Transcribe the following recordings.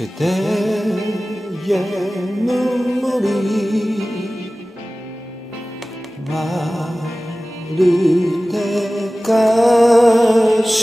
그대의 눈물이 마를 때까지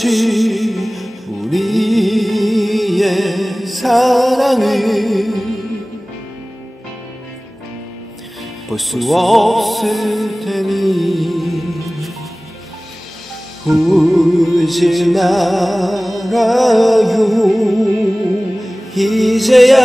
우리의 사랑을 볼 수 없을 테니 울지 말아요 이제야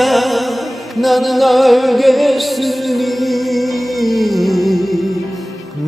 나는 알겠으니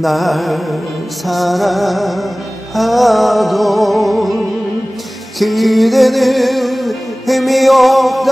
날 사랑하던 그대는 의미 없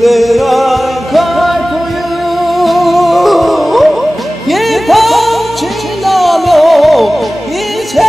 내가 갈 거야 예방 지나며 이제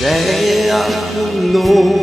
내 아픔도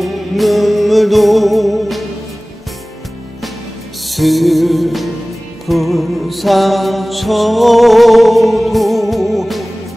상처도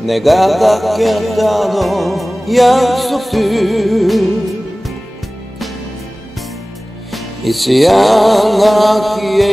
내가 닦겠다던 약속들 잊지 않았기에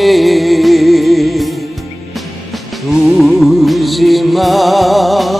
울지 말아요.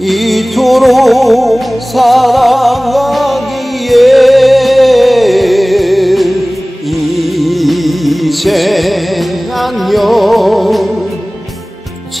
이토록 사랑하기에 이제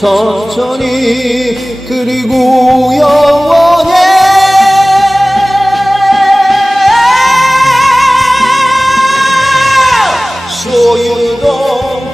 천천히 그리고 영원히 소유동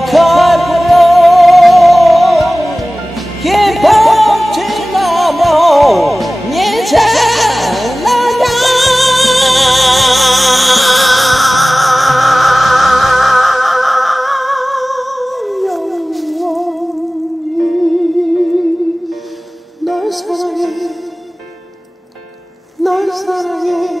nice that I am.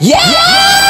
Nice yeah!